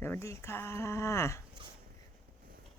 สวัสดีค่ะ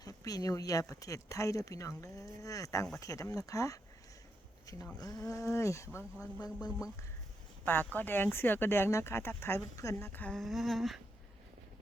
แฮปปี้นิว e ย r ประเทศไทยเด้อพี่น้องเด้อตั้งประเทศน้ำนะคะพี่น้องเอ้ยเบิ้งเบิ้งเบิ้งเบิ้งเบิ้งปากก็แดงเสื้อก็แดงนะคะ ทักทายเพื่อนๆนะคะ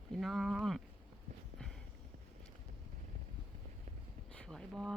พี่น้อง สวยบอ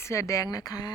เสื้อแดงนะคะ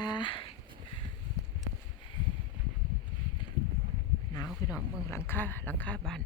หนาวพี่น้องเบิ่งหลังคาหลังคาบ้าน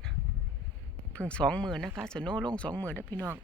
พิ่งสองหมื่นนะคะสวนโนลงสองหมื่นแล้วพี่น้อง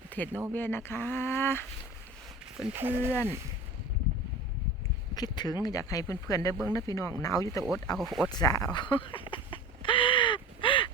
ประเทศโนเวียนะคะเพื่อนเพื่อนๆคิดถึงอยากให้เพื่อนเพื่อนๆได้เบิ้งนะพี่น้องหนาวอยู่แต่อดเอาอดสา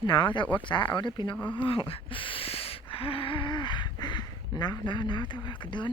เหนาวแต่อดสาเอาได้พี่น้องหนาวหนาวหนาวแต่ว่าก็เดิน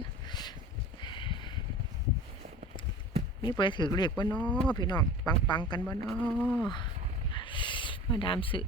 มีไปถือเรียกบ่น้อพี่น้องปังปังๆกันบ่น้อมาดามซื้อ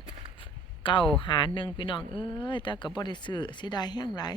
เก่าหาหนึ่งพี่น้องเอ้ยแต่กับบ่ได้ซื้อเสียดายแห้งหลาย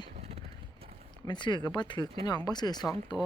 มันซื้อกับบ่ถือพี่น้องบ่ซื้อสองตัว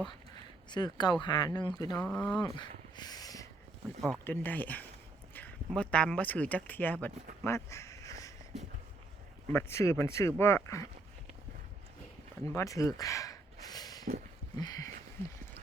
ซื้อเก่าหาหนึ่งพี่น้อง มันออกจนได้บ่ตามบ่ซื้อจักเทียบัดมาบัดซื้อมันซื้อบ่มันบ่ถือ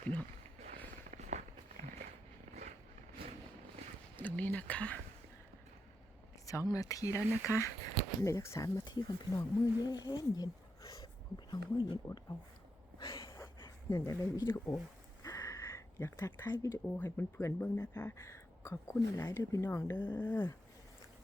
พี่น้องตรงนี้นะคะ สองนาทีแล้วนะคะเหลืออีกสามนาทีคนพี่น้องมือเย็นเย็นคนพี่น้องมือเย็นอดเอาเงินอะไรวิดีโอ อยากทักทายวิดีโอให้เพื่อนๆเบิ่งนะคะ ขอบคุณหลายเด้อพี่น้องเด้อ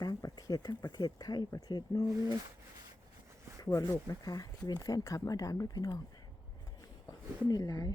ต่างประเทศทั้งประเทศไทยประเทศโนเวย์ทั่วโลกนะคะ ที่เป็นแฟนคลับมาดามด้วยพี่น้องขอบคุณหลาย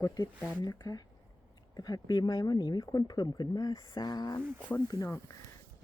กดติดตามนะคะแต่ผัดปีใหม่มาหนีมีคนเพิ่มขึ้นมาสามคนพี่น้อง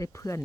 ได้เพื่อน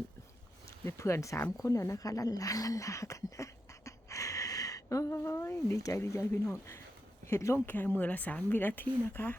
ได้เพื่อนสามคนแล้วนะคะลันลาลันลากันนะโอ้ยดีใจดีใจพี่น้องเห็ดล่งแค่มือละสามวินาทีนะคะ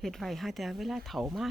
เห็ดไว้ฮะแต่เวลาเถามา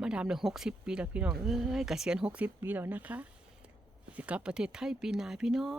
มาดามเนี่ยหกสิบปีแล้วพี่น้องเอ้ยเกษียณหกสิบปีแล้วนะคะจะกลับประเทศไทยปีหน้าพี่น้อ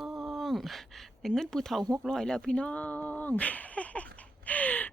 งแต่เงินผู้เฒ่าหกร้อยแล้วพี่น้อง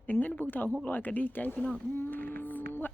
แต่เงินผู้เฒ่าหกร้อยก็ดีใจพี่น้องอืมวะ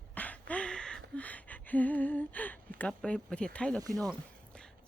กลับไปประเทศไทยแล้วพี่น้อง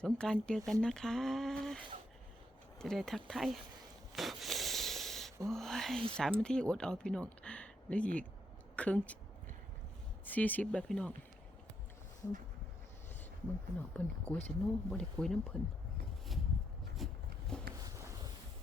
สงการเจอกันนะคะ จะได้ทักไทย โอ้ยสามนาทีอดเอาพี่น้องแล้วอีกครึ่งสี่สิบแบบพี่น้องเบิ่งพี่น้องเพิ่นกล้วยสนุกบ่ได้กล้วยน้ำเพิ่น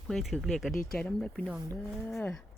เพื่อถือเหลขก็ดีใจน้ำเด้พี่น้องเด้อ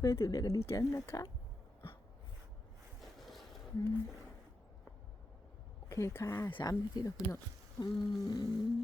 เพื่อถือเด็กดีใจนนะคะโอเคค่ะสามนาทีแล้วคุณน้องอืม